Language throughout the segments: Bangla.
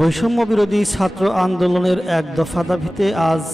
বৈষম্য বিরোধী ছাত্র আন্দোলনের এক দফা দাবিতে আজ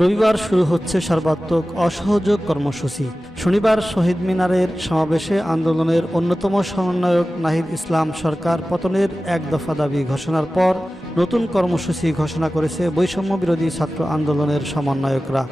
রবিবার শুরু হচ্ছে সর্বাত্মক অসহযোগ কর্মসূচি। শনিবার শহীদ মিনারের সমাবেশে আন্দোলনের অন্যতম সমন্বয়ক নাহিদ ইসলাম সরকার পতনের এক দফা দাবি ঘোষণার পর নতুন কর্মসূচি ঘোষণা করেছে বৈষম্য বিরোধী ছাত্র আন্দোলনের সমন্বয়করা।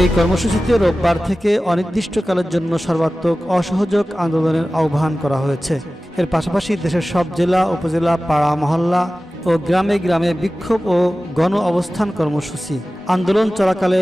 এই কর্মসূচিতে রোববার থেকে অনির্দিষ্টকালের জন্য সর্বাত্মক অসহযোগ আন্দোলনের আহ্বান করা হয়েছে। এর পাশাপাশি দেশের সব জেলা, উপজেলা, পাড়া, মহল্লা ও গ্রামে গ্রামে বিক্ষোভ ও গণ অবস্থান কর্মসূচি। আন্দোলন চলাকালে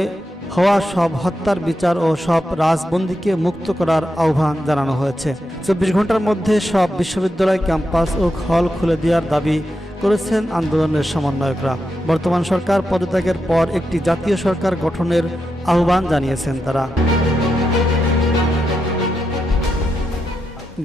হওয়া সব হত্যার বিচার ও সব রাজবন্দীকে মুক্ত করার আহ্বান জানানো হয়েছে। চব্বিশ ঘণ্টার মধ্যে সব বিশ্ববিদ্যালয়, ক্যাম্পাস ও হল খুলে দেওয়ার দাবি করেছেন আন্দোলনের সমন্বয়করা। বর্তমান সরকার পদত্যাগের পর একটি জাতীয় সরকার গঠনের আহ্বান জানিয়েছেন তারা।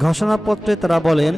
ঘোষণাপত্রে তারা বলেন,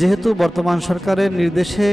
যেহেতু বর্তমান সরকারের নির্দেশে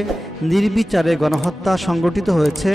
নির্বিচারে গণহত্যা সংগঠিত হয়েছে,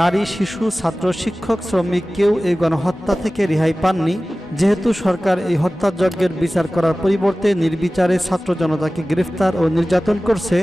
নারী, শিশু, ছাত্র, শিক্ষক, শ্রমিক কেউ এই গণহত্যা থেকে রেহাই পাননি। যেহেতু সরকার এই হত্যাযজ্ঞের বিচার করার পরিবর্তে নির্বিচারে ছাত্র জনতাকে গ্রেফতার ও নির্যাতন করছে,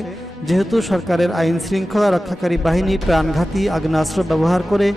যেহেতু সরকারের আইন শৃঙ্খলা রক্ষাকারী বাহিনী প্রাণঘাতী আগ্নেয়াস্ত্র ব্যবহার করে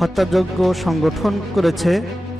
হত্যাযজ্ঞ সংগঠন করেছে,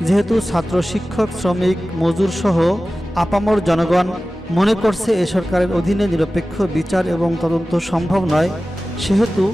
যেহেতু ছাত্র শিক্ষক, শ্রমিক, মজুর সহ আপামর জনগণ মনে করছে এ সরকারের অধীনে নিরপেক্ষ বিচার এবং তদন্ত সম্ভব নয়, সেহেতু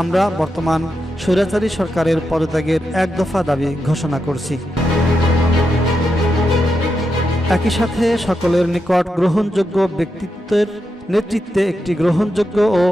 আমরা বর্তমান স্বৈরাচারী সরকারের পদত্যাগের এক দফা দাবি ঘোষণা করছি। একই সাথে সকলের নিকট গ্রহণযোগ্য ব্যক্তিত্বের নেতৃত্বে একটি গ্রহণযোগ্য ও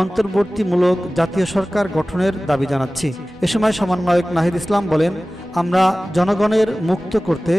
অন্তর্বর্তীমূলক জাতীয় সরকার গঠনের দাবি জানাচ্ছি। এ সময় সমন্বয়ক নাহিদ ইসলাম বলেন, আমরা জনগণের মুক্ত করতে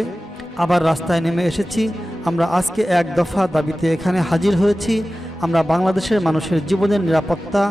আবার রাস্তায় নেমে এসেছি। আমরা আজকে এক দফা দাবিতে এখানে হাজির হয়েছি। আমরা বাংলাদেশের মানুষের জীবনের নিরাপত্তা,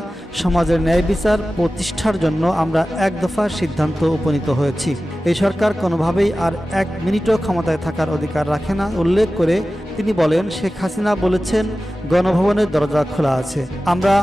সমাজের ন্যায় বিচার, প্রতিষ্ঠার জন্য আমরা এক দফার সিদ্ধান্ত উপনীত হয়েছি। এই সরকার কোনোভাবেই আর এক মিনিটও ক্ষমতায় থাকার অধিকার রাখে না। উল্লেখ করে তিনি বলেন, শেখ হাসিনা বলেছেন, গণভবনের দরজা খোলা আছে। আমরা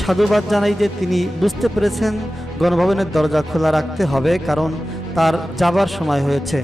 সাধুবাদ জানাই যে তিনি বুঝতে পেরেছেন গণভবনের দরজা খোলা রাখতে হবে, কারণ তার যাবার সময় হয়েছে।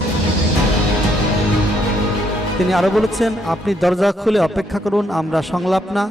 তিনি আরও বলেছেন, আপনি দরজা খুলে অপেক্ষা করুন, আমরা সংলাপ না,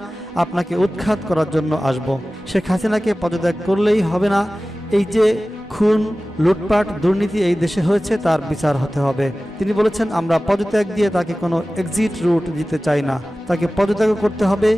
আপনাকে উৎখাত করার জন্য আসব। শেখ হাসিনাকে পদত্যাগ করলেই হবে না। এই যে খুন, লুটপাট, দুর্নীতি এই দেশে হয়েছে, তার বিচার হতে হবে। তিনি বলেছেন, আমরা পদত্যাগ দিয়ে তাকে কোনো এক্সিট রুট দিতে চাই না। তাকে পদত্যাগ করতে হবে,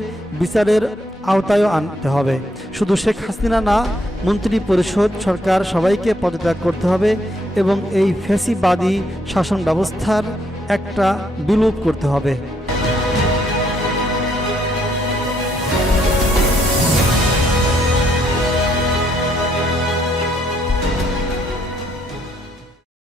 বিচারের আওতায়ও আনতে হবে। শুধু শেখ হাসিনা না, মন্ত্রী পরিষদ সরকার সবাইকে পদত্যাগ করতে হবে এবং এই ফেসিবাদী শাসন ব্যবস্থার একটা বিলোপ করতে হবে।